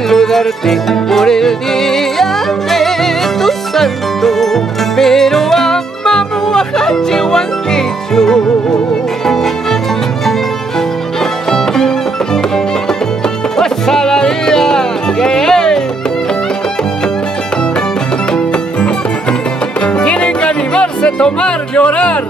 saludarte por el día de tu santo, pero amamos a Hachihuanquichu. ¡Pasa la vida! Tienen que animarse, tomar, llorar.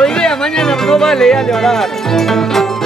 Hoy día, mañana no vale ya llorar.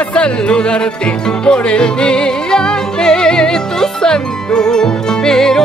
Saludarte por el día de tu santo, pero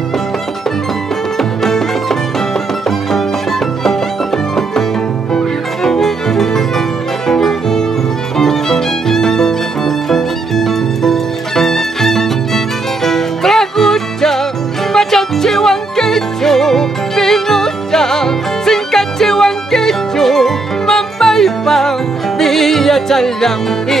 pang biya chalampi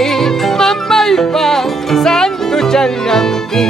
mamay pang santo chalampi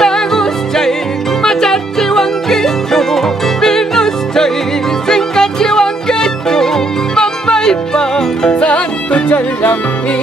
Ragus chay machachi wangitu Vinus chay sinkachi wangitu Mamay pang santo chalampi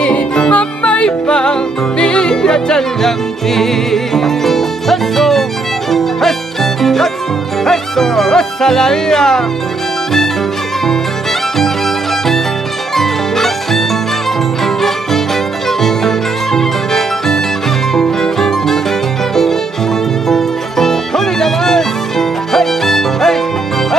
Mamay pang biya chalampi Eso, eso, eso, eso la vida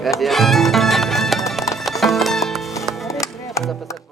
Gracias. 不是不是。